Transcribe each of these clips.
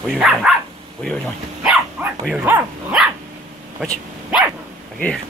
What are you doing? What are you doing? What are you doing? What? Look here.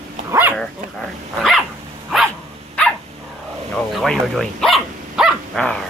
No, what are you doing? Arr. Ah.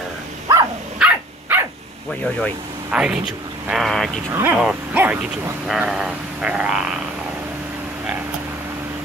What are you doing? I get you. Ah, I get you. Oh, I get you. Arr. Arr.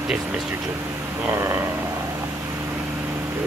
This is Mr. June.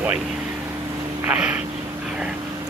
Boy. Oh. Ah.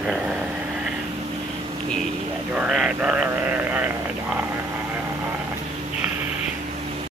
Arr. Yeah.